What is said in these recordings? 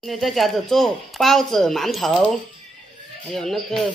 今天在家里做包子、馒头，还有那个，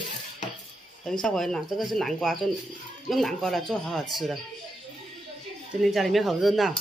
等一下我来拿这个是南瓜，就用南瓜来做，好好吃的。今天家里面好热闹，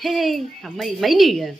嘿嘿，好美美女啊！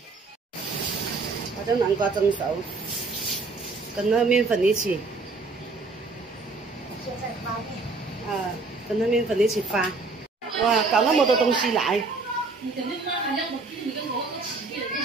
把这南瓜蒸熟，跟那面粉一起。现在发面。啊，跟那面粉一起发。哇，搞那么多东西来。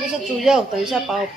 这是猪肉，等一下包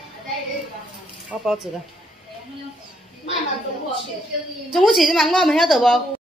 包包子的。中午吃什么？我们晓得不？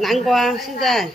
南瓜现在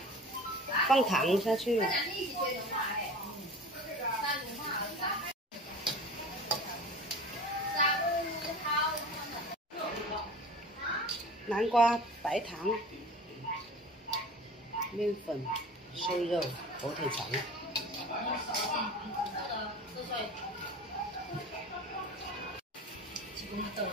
放糖下去。南瓜、白糖、面粉、瘦肉、火腿肠。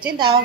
剪刀，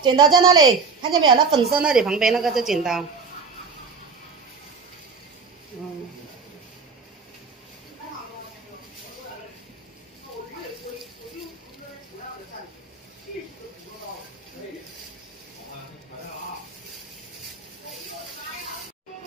剪刀在那里？看见没有？那粉色那里旁边那个是剪刀。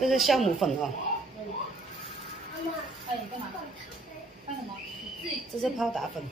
这是酵母粉哦。干嘛？干什么？这是泡打粉。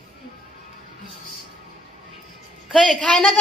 可以开那个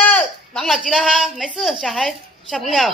王老吉了哈，没事，小孩小朋友。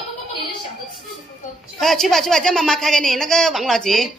快去吧去吧，叫妈妈开给你那个王老吉。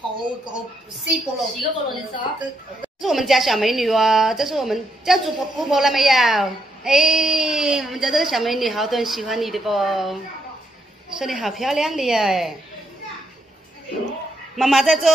这是我们家小美女哦，这是我们叫主婆姑婆了没有？哎，我们家这个小美女好多人喜欢你的不？说你好漂亮的呀。妈妈在做，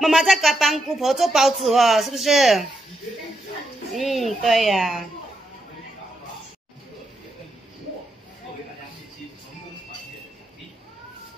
妈妈在帮姑婆做包子哦，是不是？嗯，对呀。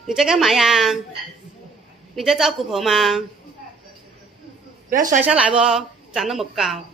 你在干嘛呀？你在照顾婆吗？不要摔下来不？长那么高。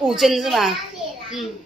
五斤是吧？嗯。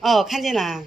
哦，看见了。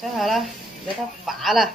做好了，给它拔了，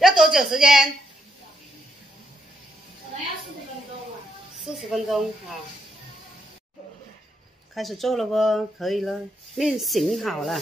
要多久时间？可能要四十分钟吧四十分钟啊！开始做了不？可以了，面醒好了。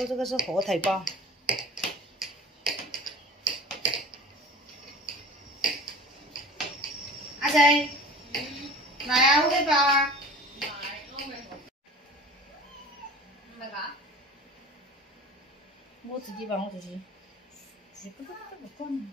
做这个是火腿包。阿生，来啊，火腿包啊！来吧。我自己包，我自己。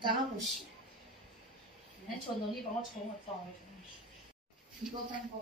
刚好不行。那拳头你帮我搓个刀。你给我装包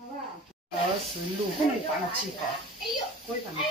包。二十六不能放七个，可以放七个，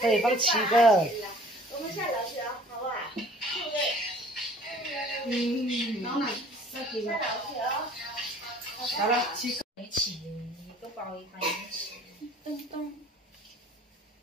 可以放七个。我们下楼去啊，好不好？嗯，好了，下楼去啊。好了，七个。一起一个包一盘一起。咚咚。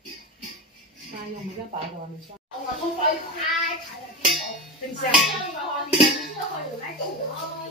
哎呦，没得包的，没算。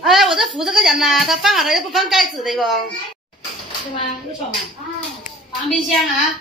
哎，我在扶这个人呢，他放好了又不放盖子的不？是吗？为什么？啊，放冰箱啊。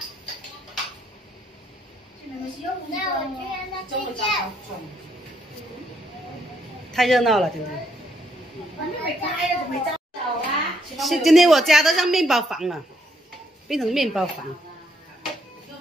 太热闹了，今天。今今天我家都像面包房了，变成面包房。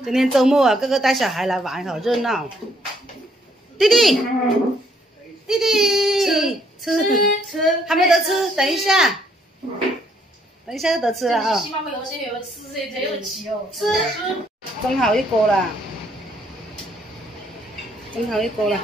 今天周末啊，哥哥带小孩来玩，好热闹。弟弟，弟弟，吃吃吃，还没得吃，等一下。等一下就得吃了啊！吃，蒸好一锅了，蒸好一锅了。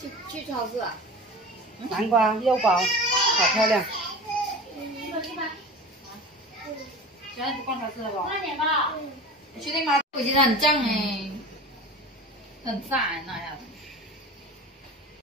去去超市啊？南瓜肉包，好漂亮。现在不逛超市了吧？慢点吧。你确定吗？我觉得很胀哎，很炸那样。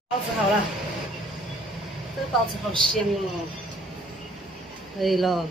包子好了，这个包子好香哦。可以了，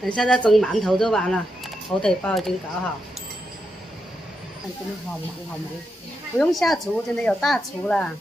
等下再蒸馒头就完了。火腿包已经搞好，看真的好忙好忙，不用下厨，真的有大厨了。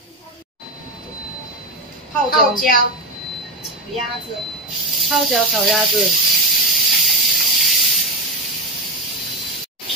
泡椒炒鸭子，泡椒炒鸭子，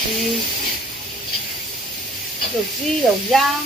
鸡，有鸡有鸭，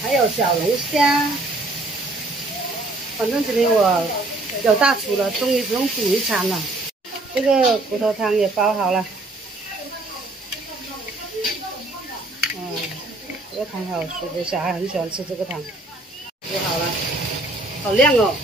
还有小龙虾。反正今天我有大厨了，终于不用煮一餐了。这个骨头汤也煲好了。嗯。这个汤好舒服，小孩很喜欢吃这个汤。煮好了，好亮哦！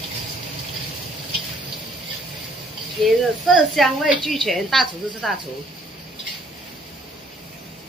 颜色香味俱全，大厨就是大厨。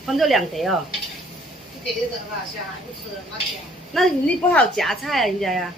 分这两碟哦。一碟吃，那香。那你不好夹菜啊，人家呀。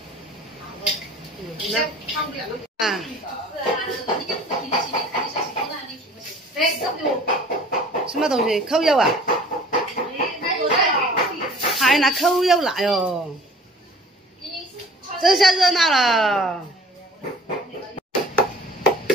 好的。嗯，那放不了那么。啊。什么东西？扣肉啊？还拿扣肉来哦，这下热闹了。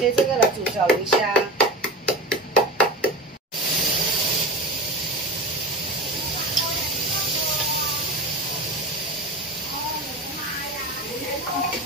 切这个来煮小龙虾。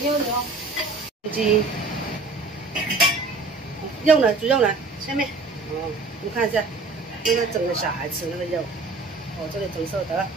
牛牛，鸡，肉呢？猪肉呢？下面。哦，我看一下，那个整给小孩吃那个肉。哦，这里整色的。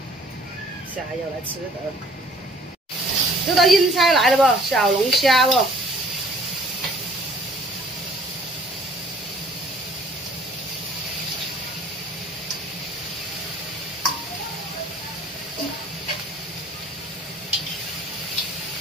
小孩要来吃的，这道硬菜来了不？小龙虾不？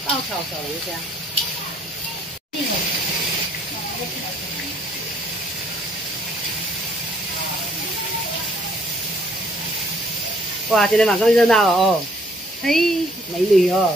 爆炒小龙虾。哇，今天晚上热闹了哦！嘿，美女哦，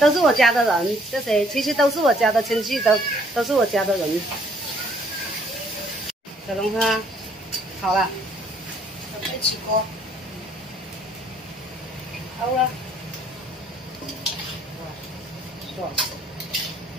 都是我家的人，这些其实都是我家的亲戚，都都是我家的人。小龙虾好了，准备起锅，好了。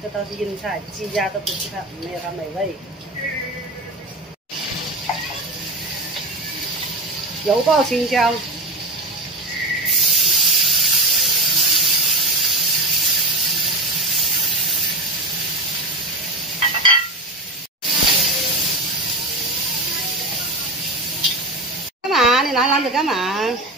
这都是硬菜，鸡鸭都不是它，没有它美味。油爆青椒。干嘛？你拿篮子干嘛？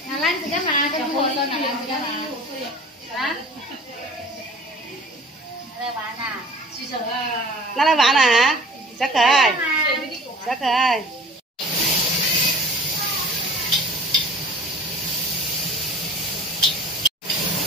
拿篮子干嘛？小朋友拿篮子干嘛？啊？拿来玩呐？洗手啊？拿来玩呐？小可爱，小可爱。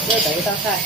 这等一道菜。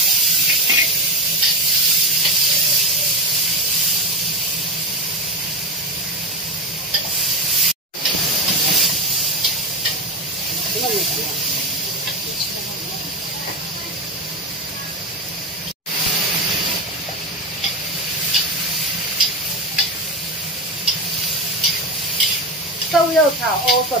瘦肉炒莴笋，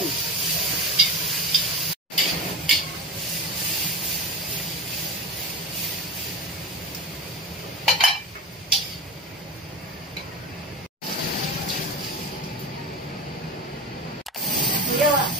不要了。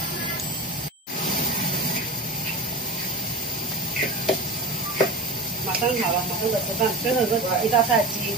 马上好了，马上就吃饭。最后一道菜鸡。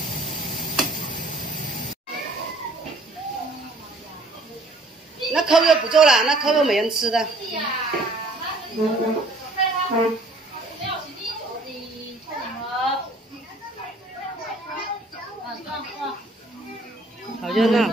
扣肉不做了，那扣肉没人吃的。嗯嗯。好热闹。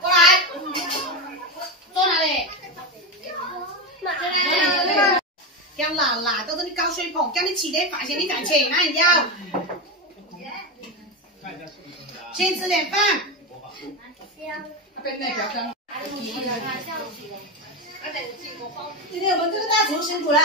过来，坐哪里？姜辣辣，都是你搞水盆，叫你吃点饭先，你再吃，哪样？先吃点饭。今天我们这个大厨辛苦了，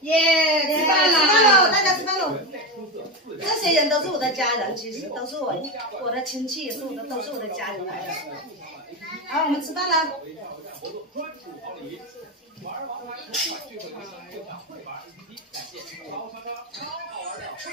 耶！吃饭了，吃饭了，大家吃饭喽。这些人都是我的家人，其实都是我我的亲戚，也是我的，都是我的家人来的。好，我们吃饭了。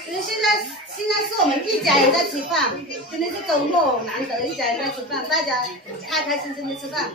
因为现在现在是我们一家人在吃饭，今天是周末，难得一家人在吃饭，大家开开心心的吃饭。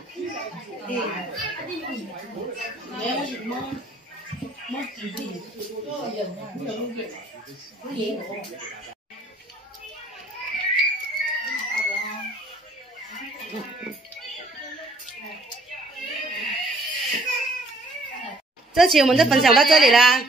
这期我们就分享到这里啦，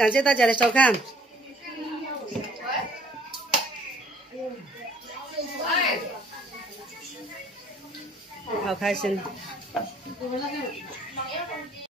感谢大家的收看。好开心。